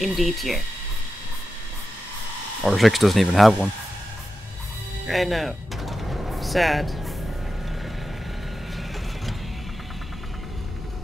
Indeed here. R6 doesn't even have one. I know. Sad.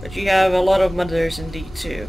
But you have a lot of mothers in D2.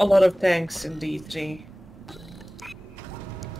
A lot of tanks in D3.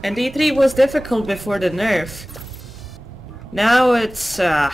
And D3 was difficult before the nerf. Now it's, uh...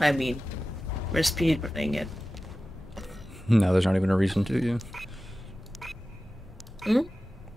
I mean, we're speedrunning it. No, there's not even a reason to, yeah. Hmm?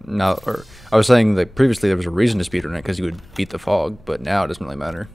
No, or I was saying that previously there was a reason to speedrun it because you would beat the fog, but now it doesn't really matter.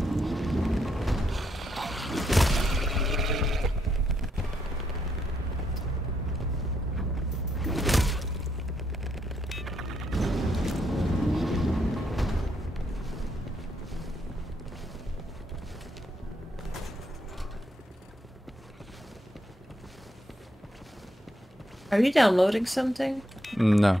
Are you downloading something? No.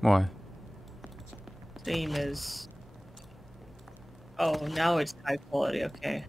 Why? Theme is... Oh, now it's high quality, okay.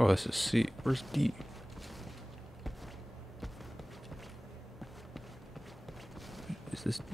Oh, this is C. Where's D? Is this D?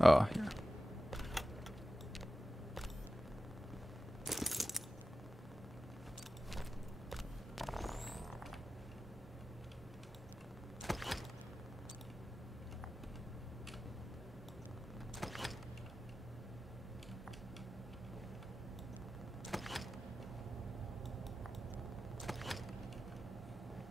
Oh, here.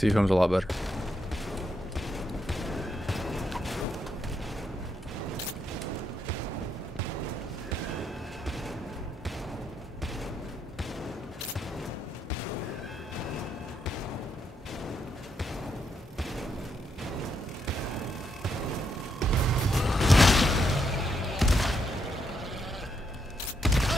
Thief home's a lot better.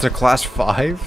It's a class 5?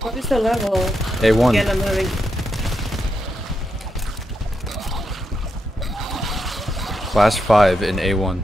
What is the level? A1. Again, I'm having... Class 5 in A1.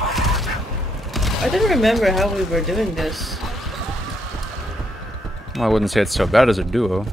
I don't remember how we were doing this. Well, I wouldn't say it's so bad as a duo.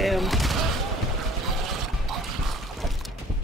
Damn.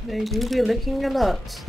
They do be licking a lot.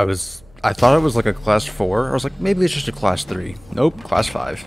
I was... I thought it was like a class 4. I was like, maybe it's just a class 3. Nope, class 5.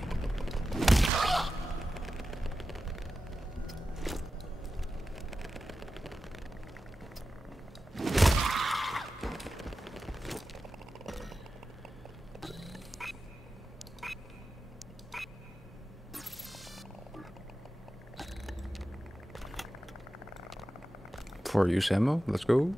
For use ammo, let's go.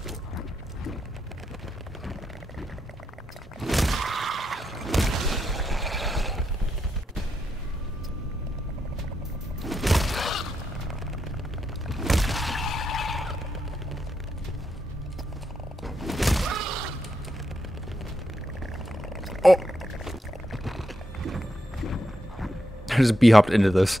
I just b-hopped into this.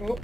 Oh.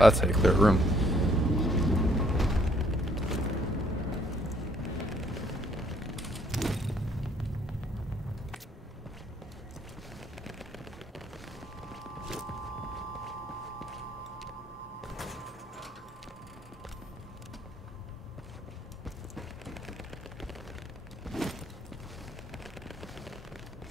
That's you clear a room.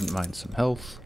Wouldn't mind some health.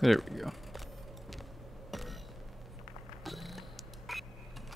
There we go.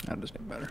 That does get better.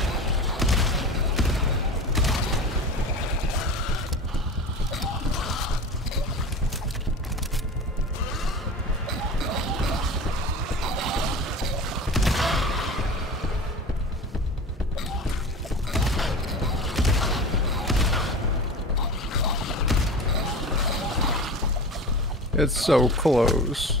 It's so close.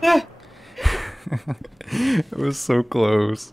it was so close.